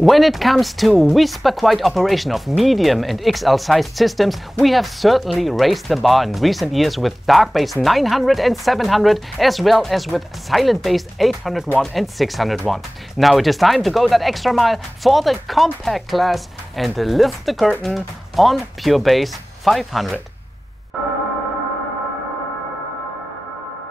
When it comes to whisper quiet operation of medium and XL sized systems, we have certainly raised the bar in recent years with Darkbase 900 and 700 as well as with Silentbase 801 and 601. Now it is time to go that extra mile for the compact class and lift the curtain on PureBase 500.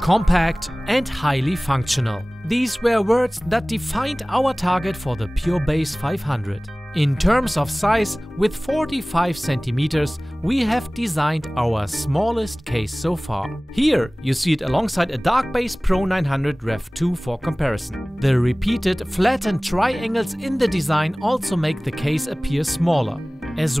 Compact and highly functional. These were words that defined our target for the PureBase 500. In terms of size, with 45 centimeters, we have designed our smallest case so far. Here you see it alongside a Darkbase Pro 900 Rev 2 for comparison. The repeated flattened triangles in the design also make the case appear smaller, as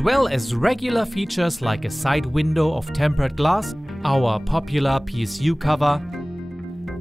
well as regular features like a side window of tempered glass, our popular PSU cover,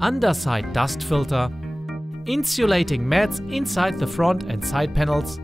underside dust filter, insulating mats inside the front and side panels,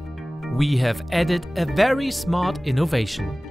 we have added a very smart innovation.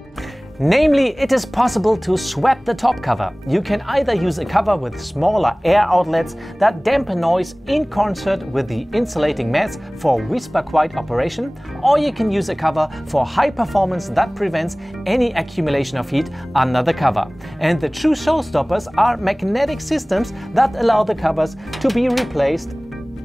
Namely, it is possible to swap the top cover. You can either use a cover with smaller air outlets that dampen noise in concert with the insulating mats for whisper quiet operation, or you can use a cover for high performance that prevents any accumulation of heat under the cover. And the true showstoppers are magnetic systems that allow the covers to be replaced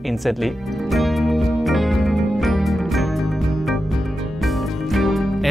instantly.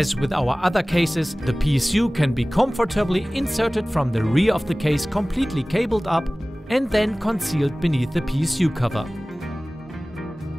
As with our other cases, the PSU can be comfortably inserted from the rear of the case completely cabled up and then concealed beneath the PSU cover.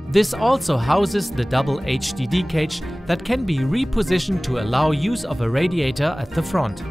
This also houses the double HDD cage that can be repositioned to allow use of a radiator at the front.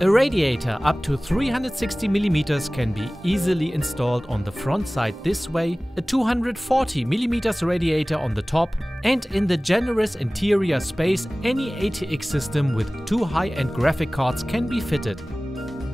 A radiator up to 360mm can be easily installed on the front side this way, a 240mm radiator on the top, and in the generous interior space any ATX system with two high-end graphic cards can be fitted,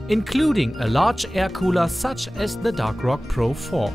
including a large air cooler such as the Darkrock Pro 4.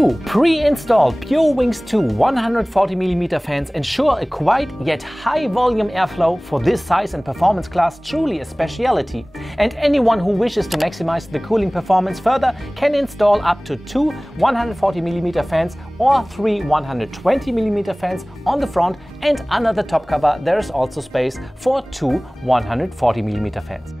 Two pre-installed PureWings 2 140mm fans ensure a quiet yet high volume airflow for this size and performance class truly a speciality. And anyone who wishes to maximize the cooling performance further can install up to two 140mm fans or three 120mm fans on the front and under the top cover there is also space for two 140mm fans.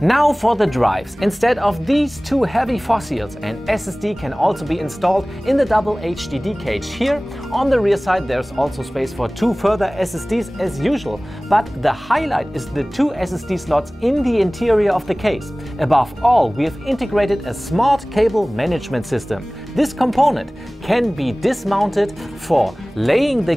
Now for the drives. Instead of these two heavy fossils, an SSD can also be installed in the double HDD cage. Here on the rear side there's also space for two further SSDs as usual, but the highlight is the two SSD slots in the interior of the case. Above all, we have integrated a smart cable management system. This component can be dismounted for laying the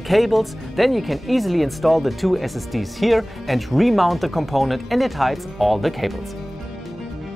cables, then you can easily install the two SSDs here and remount the component and it hides all the cables.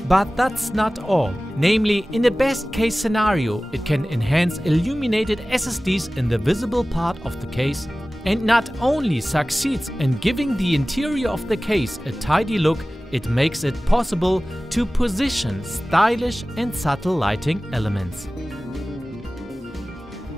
But that's not all. Namely, in the best case scenario, it can enhance illuminated SSDs in the visible part of the case and not only succeeds in giving the interior of the case a tidy look, it makes it possible to position stylish and subtle lighting elements.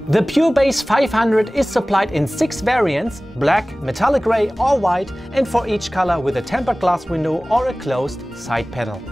The PureBase 500 is supplied in six variants, black, metallic grey or white, and for each color with a tempered glass window or a closed side panel.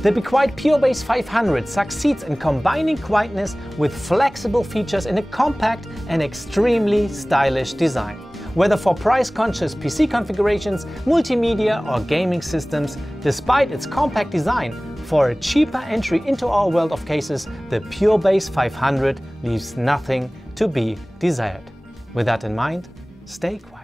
The Be Quiet PureBase 500 succeeds in combining quietness with flexible features in a compact and extremely stylish design. Whether for price-conscious PC configurations, multimedia or gaming systems, despite its compact design, for a cheaper entry into our world of cases, the PureBase 500 leaves nothing to be desired. With that in mind, stay quiet.